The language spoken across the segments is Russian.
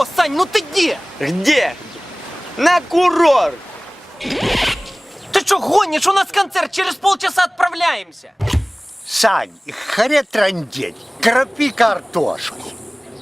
Алло, Сань, ну ты где? Где? На курорт. Ты что гонишь? У нас концерт, через полчаса отправляемся. Сань, харе трандеть, кропи картошку.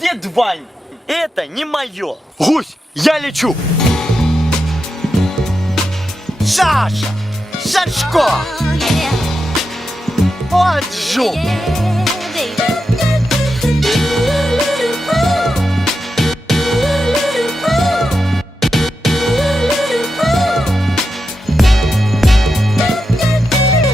Дед Вань, это не мое. Гусь, я лечу. Саша, Сашко, вот жук.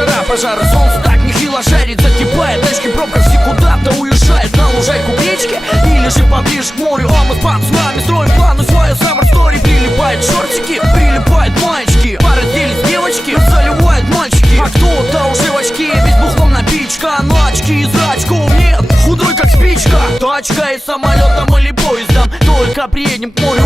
Жара, пожары, солнце так нехило жарит Закипает, тачки, пробка, все куда-то уезжает На лужайку к речке или же поближе к морю. А мы с пацанами строим планы. Свою Summer story Прилипают шортики, прилипают маечки. Породились девочки, заливают мальчики. А кто-то уже в очке, весь бухлом напичка Но очки из очков нет, худой как спичка. Тачка и самолетом или поездом Только приедем к морю,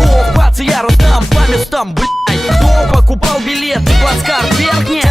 ох, бац, я раздам. По местам, блядь Кто покупал билеты, плацкарт верхний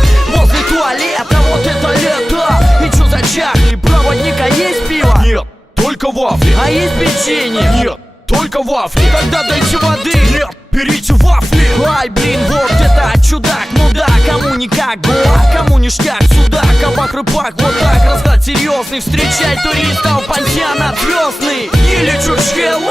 чахли, проводника есть пиво? Нет, только вафли. А есть печенье? Нет, только вафли. Тогда дайте воды? Нет, берите вафли. Ай, блин, вот это чудак Ну да, кому никак, го, а кому ништяк Судак, кабак, рыбак, вот так Расклад серьезный, встречай туристов Пансионат звездный. Или чурчхелу,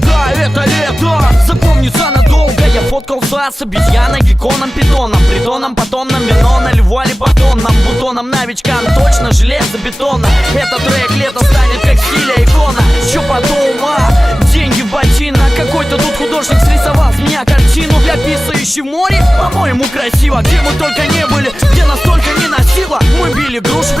это лето. Запомнится надолго. Я фоткался с обезьяной, гекконом, питоном Притоном, потомным вино наливали по тоннам Бутоном, новичкам, точно железобетонно Этот трек лето станет как стиля икона. Чё потом, а? Деньги в ботинок. Какой-то тут художник срисовал с меня картину Для писающей море, по-моему, красиво. Где мы только не были, где нас только не носило. Мы били груши в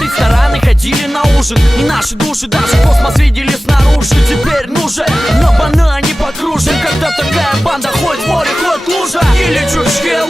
рестораны, ходили на ужин И наши души даже космос видели снаружи. Теперь нужен на банане покружен Когда такая банда ходит в море, ходит лужа. Или чурчхелу,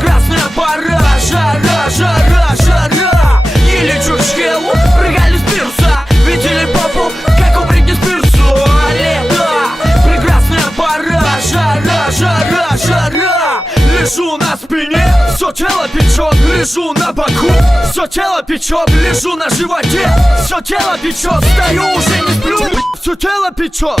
тело печет Лежу на боку, все тело печет Лежу на животе, все тело печет Стою, уже не сплю, все тело печет.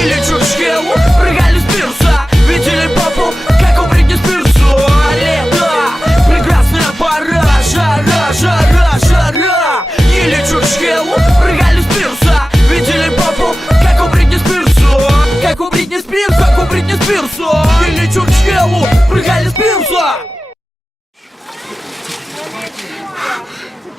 Или чурчхелу,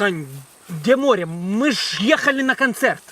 Сань, где море? Мы ж ехали на концерт.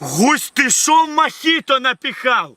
гусь, ты шо мохито напихал?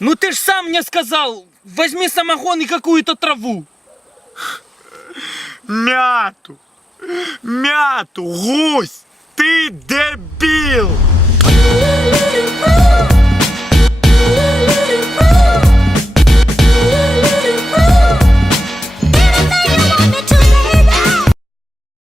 Ну ты ж сам мне сказал, возьми самогон и какую-то траву. Мяту, мяту, гусь, ты дебил.